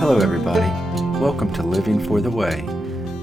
Hello, everybody. Welcome to Living for the Way.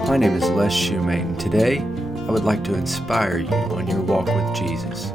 My name is Les Shoemate, and today I would like to inspire you on your walk with Jesus.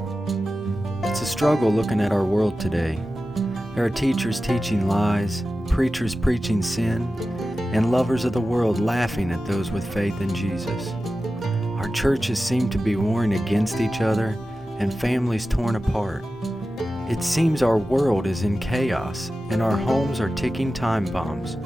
It's a struggle looking at our world today. There are teachers teaching lies, preachers preaching sin, and lovers of the world laughing at those with faith in Jesus. Our churches seem to be warring against each other and families torn apart. It seems our world is in chaos and our homes are ticking time bombs.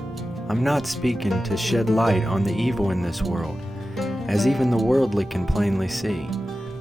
I'm not speaking to shed light on the evil in this world, as even the worldly can plainly see.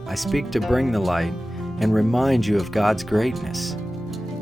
I speak to bring the light and remind you of God's greatness.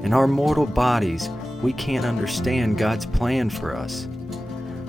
In our mortal bodies, we can't understand God's plan for us.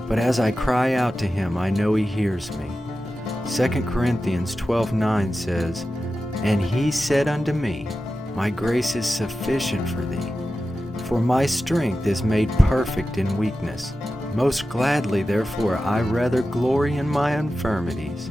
But as I cry out to Him, I know He hears me. 2 Corinthians 12:9 says, And He said unto me, my grace is sufficient for thee, for my strength is made perfect in weakness. Most gladly, therefore, I rather glory in my infirmities,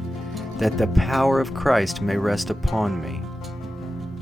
that the power of Christ may rest upon me.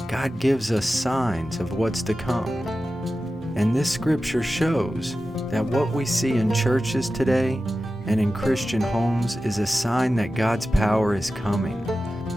God gives us signs of what's to come. And this scripture shows that what we see in churches today and in Christian homes is a sign that God's power is coming.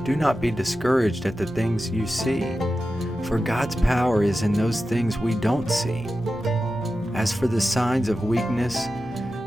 Do not be discouraged at the things you see for God's power is in those things we don't see. As for the signs of weakness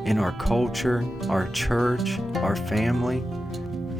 in our culture, our church, our family,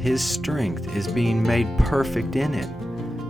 His strength is being made perfect in it.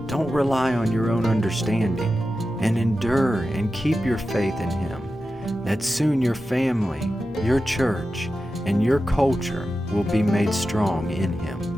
Don't rely on your own understanding and endure and keep your faith in Him, that soon your family, your church, and your culture will be made strong in Him.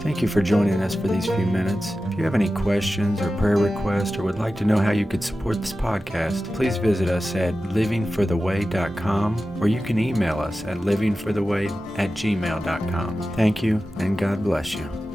Thank you for joining us for these few minutes. If you have any questions or prayer requests or would like to know how you could support this podcast, please visit us at livingfortheway.com or you can email us at livingfortheway at gmail.com. Thank you and God bless you.